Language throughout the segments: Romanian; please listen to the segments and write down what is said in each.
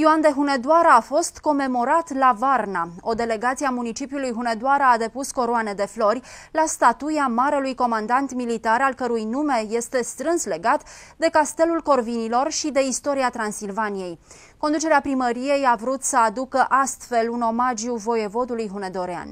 Ioan de Hunedoara a fost comemorat la Varna. O delegație a municipiului Hunedoara a depus coroane de flori la statuia Marelui Comandant Militar, al cărui nume este strâns legat de Castelul Corvinilor și de istoria Transilvaniei. Conducerea primăriei a vrut să aducă astfel un omagiu voievodului hunedorean.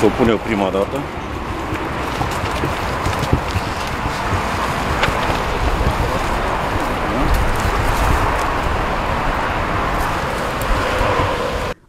Să o pune o prima dată.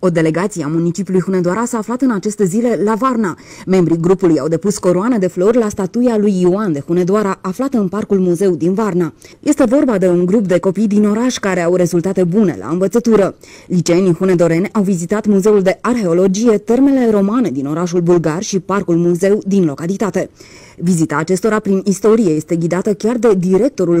O delegație a municipiului Hunedoara s-a aflat în aceste zile la Varna. Membrii grupului au depus coroane de flori la statuia lui Ioan de Hunedoara, aflată în Parcul Muzeu din Varna. Este vorba de un grup de copii din oraș care au rezultate bune la învățătură. Liceenii hunedoreni au vizitat Muzeul de Arheologie, termele romane din orașul bulgar și Parcul Muzeu din localitate. Vizita acestora prin istorie este ghidată chiar de directorul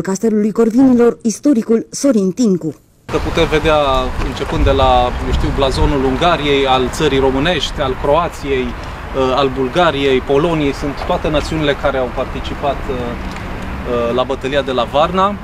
Castelului Corvinilor, istoricul Sorin Tincu. Că puteți vedea, începând de la, eu știu, blazonul Ungariei, al țării românești, al Croației, uh, al Bulgariei, Poloniei, sunt toate națiunile care au participat uh, uh, la bătălia de la Varna.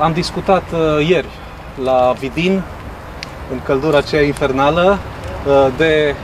Am discutat ieri la Vidin, în căldura aceea infernală, de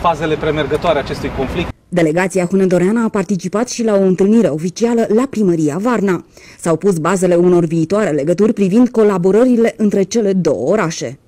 fazele premergătoare acestui conflict. Delegația hunedoreană a participat și la o întâlnire oficială la primăria Varna. S-au pus bazele unor viitoare legături privind colaborările între cele două orașe.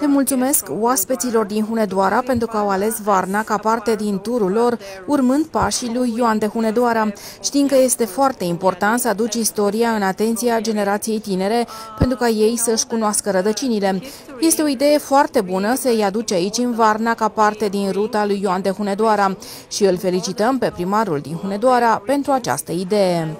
Le mulțumesc oaspeților din Hunedoara pentru că au ales Varna ca parte din turul lor, urmând pașii lui Ioan de Hunedoara. Știm că este foarte important să aduci istoria în atenția generației tinere pentru ca ei să-și cunoască rădăcinile. Este o idee foarte bună să-i aduce aici în Varna ca parte din ruta lui Ioan de Hunedoara și îl felicităm pe primarul din Hunedoara pentru această idee.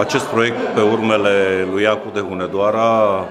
Acest proiect pe urmele lui Iacu de Hunedoara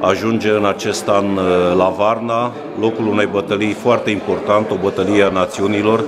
ajunge în acest an uh, la Varna, locul unei bătălii foarte importante, o bătălie a națiunilor,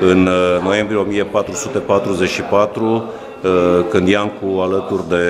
în uh, noiembrie 1444, uh, când Iancu, alături de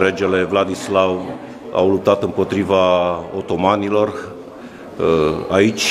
regele Vladislav, au luptat împotriva otomanilor aici,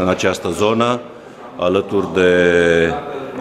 în această zonă, alături de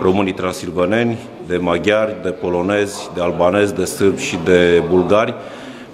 românii transilvaneni, de maghiari, de polonezi, de albanezi, de sârbi și de bulgari,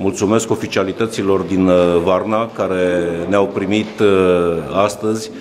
Mulțumesc oficialităților din uh, Varna care ne-au primit uh, astăzi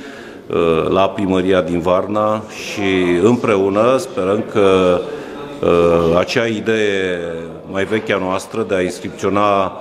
uh, la primăria din Varna și împreună sperăm că acea idee mai veche a noastră de a inscripționa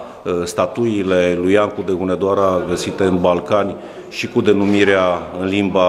statuile lui Iancu de Hunedoara găsite în Balcani și cu denumirea în limba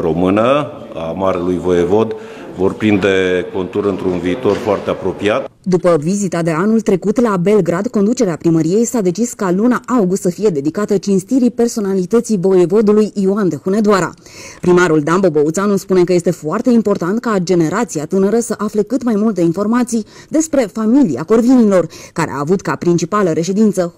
română a Marelui Voievod vor prinde contur într-un viitor foarte apropiat. După vizita de anul trecut la Belgrad, conducerea primăriei s-a decis ca luna august să fie dedicată cinstirii personalității voievodului Ioan de Hunedoara. Primarul Dan Bobouțanu spune că este foarte important ca generația tânără să afle cât mai multe informații despre familia Corvinilor, care a avut ca principală reședință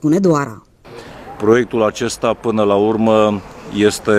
Hunedoara. Proiectul acesta, până la urmă, este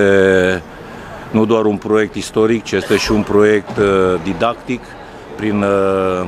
nu doar un proiect istoric, ci este și un proiect uh, didactic prin uh,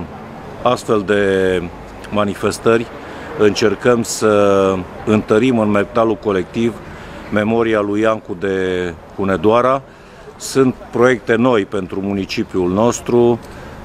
astfel de manifestări încercăm să întărim în metalul colectiv memoria lui Iancu de Hunedoara. Sunt proiecte noi pentru municipiul nostru.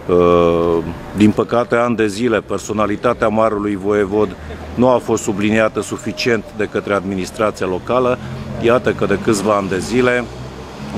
Uh, din păcate, ani de zile, personalitatea Marului Voievod nu a fost subliniată suficient de către administrația locală. Iată că de câțiva ani de zile,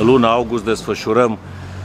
luna august, desfășurăm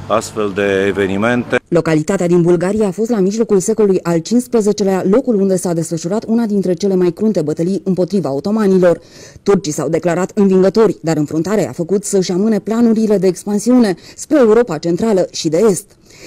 astfel de evenimente. Localitatea din Bulgaria a fost la mijlocul secolului al XV-lea locul unde s-a desfășurat una dintre cele mai crunte bătălii împotriva otomanilor. Turcii s-au declarat învingători, dar înfruntarea a făcut să-și amâne planurile de expansiune spre Europa Centrală și de Est.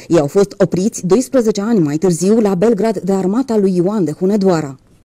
Ei au fost opriți 12 ani mai târziu la Belgrad de armata lui Ioan de Hunedoara.